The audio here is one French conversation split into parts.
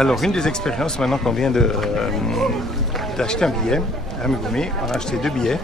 Alors, une des expériences maintenant qu'on vient de, euh, d'acheter un billet à Mugumi, on a acheté deux billets.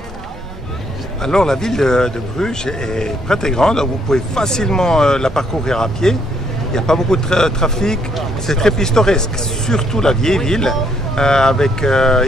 Alors, la ville de, Bruges est très grande, vous pouvez facilement euh, la parcourir à pied. Il n'y a pas beaucoup de tra- trafic, c'est très pittoresque, surtout la vieille ville. euh, avec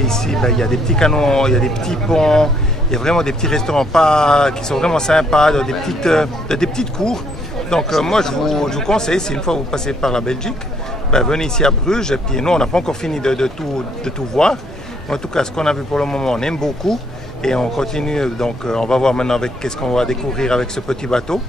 ici, ben, il y a des petits canons, il y a des petits ponts, il y a vraiment des petits restaurants qui sont vraiment sympas, des petites, des petites cours. Donc moi je vous, je vous conseille, si une fois vous passez par la Belgique, ben, venez ici à Bruges. Et puis nous on n'a pas encore fini de, tout, de tout voir. En tout cas, ce qu'on a vu pour le moment, on aime beaucoup. Et on continue, donc euh, on va voir maintenant avec qu'est-ce qu'on va découvrir avec ce petit bateau.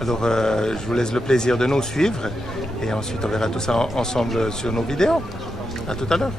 Alors euh, je vous laisse le plaisir de nous suivre et ensuite on verra tout ça en- ensemble sur nos vidéos. À tout à l'heure.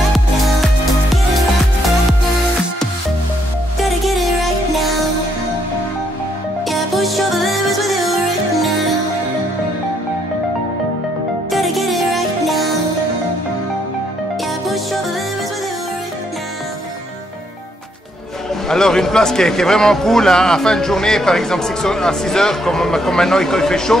Place qui est, qui est vraiment cool à, fin de journée, par exemple à 6 heures, comme, maintenant il fait chaud,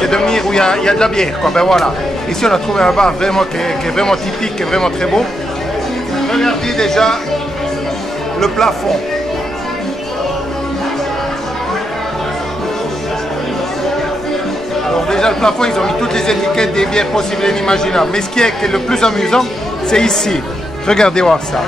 c'est de venir où il y a, de la bière. Quoi. Ben voilà. Ici on a trouvé un bar vraiment qui est, vraiment typique, qui est vraiment très beau. Regardez déjà le plafond. Alors déjà le plafond, ils ont mis toutes les étiquettes des bières possibles et inimaginables. Mais ce qui est le plus amusant, c'est ici. Regardez voir ça.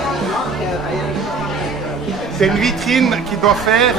C'est une vitrine qui doit faire.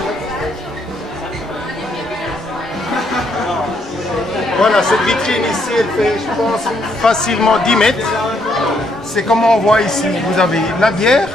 Voilà, cette vitrine ici, elle fait, je pense, facilement 10 mètres. C'est comme on voit ici. Vous avez la bière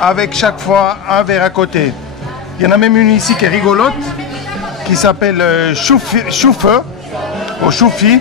avec chaque fois un verre à côté. Il y en a même une ici qui est rigolote, qui s'appelle euh, chou-feu, au choufi.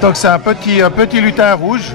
Donc c'est un petit, petit lutin rouge.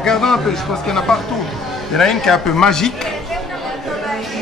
Regardons un peu, je pense qu'il y en a partout. Il y en a une qui est un peu magique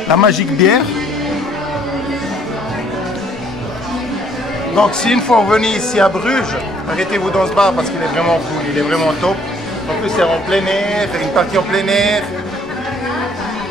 la magique bière. Donc si une fois vous venez ici à Bruges, arrêtez-vous dans ce bar parce qu'il est vraiment cool, il est vraiment top. En plus c'est en plein air, une partie en plein air,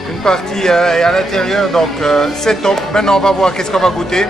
une partie euh, est à l'intérieur, donc euh, c'est top. Maintenant on va voir qu'est-ce qu'on va goûter.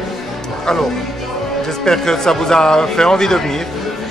Alors, j'espère que ça vous a fait envie de venir.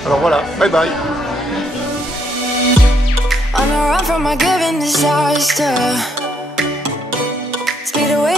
Alors voilà, bye bye.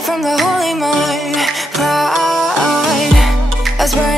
from the holy mind. Pride That's where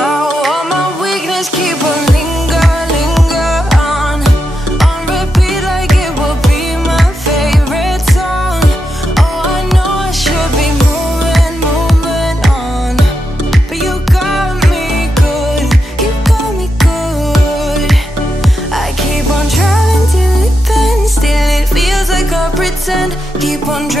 Keep on driving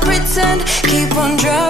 pretend. Keep on driving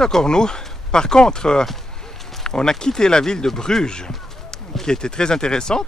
Encore nous. Par contre, euh, on a quitté la ville de Bruges, qui était très intéressante.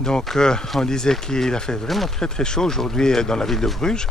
Donc, euh, on disait qu'il a fait vraiment très très chaud aujourd'hui euh, dans la ville de Bruges.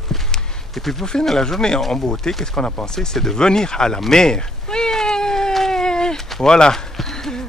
Et puis pour finir la journée en beauté, qu'est-ce qu'on a pensé? C'est de venir à la mer. Oui Voilà.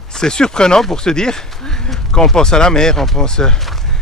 C'est surprenant pour se dire quand on pense à la mer, on pense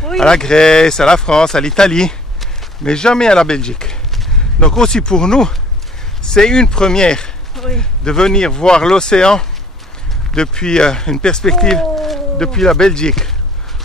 Oui. à la Grèce, à la France, à l'Italie, mais jamais à la Belgique. Donc aussi pour nous, c'est une première Oui. de venir voir l'océan depuis euh, une perspective Oh. depuis la Belgique.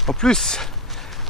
En plus,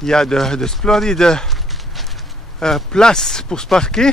il y a de, de splendides euh, places pour se parquer.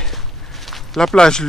La plage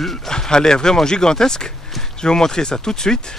a l'air vraiment gigantesque. Je vais vous montrer ça tout de suite.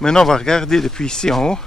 Maintenant, on va regarder depuis ici en haut.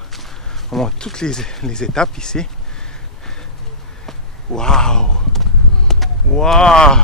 On montre toutes les, les étapes ici. Waouh! Waouh!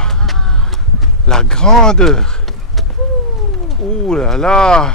La grandeur! Ouh là là!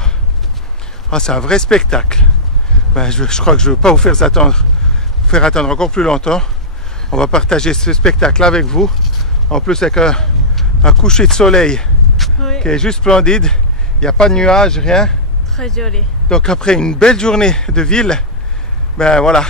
Ah, c'est un vrai spectacle. Ben, je, je crois que je ne veux pas vous faire attendre, vous faire attendre encore plus longtemps. On va partager ce spectacle avec vous. En plus, avec un, un coucher de soleil Oui. qui est juste splendide. Il n'y a pas de nuages, rien. Très joli. Donc après une belle journée de ville, ben voilà,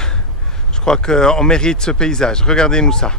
je crois qu'on mérite ce paysage. Regardez-nous ça.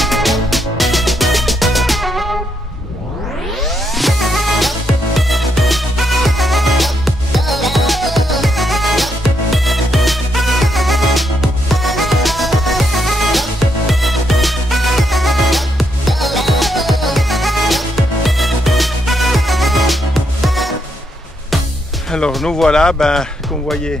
Nous voilà, ben, comme vous voyez,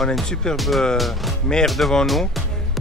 on a une superbe euh, mer devant nous,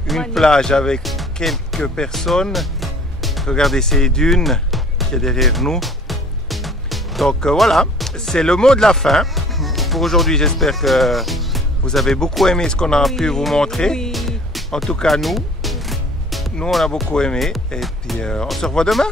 une plage avec quelques personnes. Regardez ces dunes qui est derrière nous. Donc euh, voilà, c'est le mot de la fin. Pour aujourd'hui, j'espère que vous avez beaucoup aimé ce qu'on a pu vous montrer. Oui. En tout cas, nous, nous on a beaucoup aimé. Et puis euh, on se revoit demain.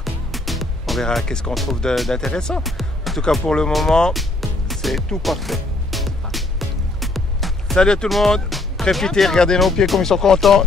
On verra qu'est-ce qu'on trouve d'intéressant. En tout cas, pour le moment, c'est tout parfait. Salut à tout le monde. Profitez, regardez nos pieds comme ils sont contents.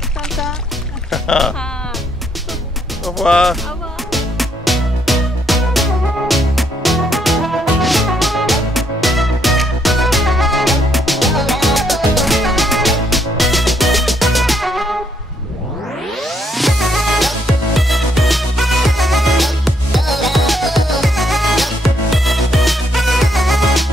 Au revoir.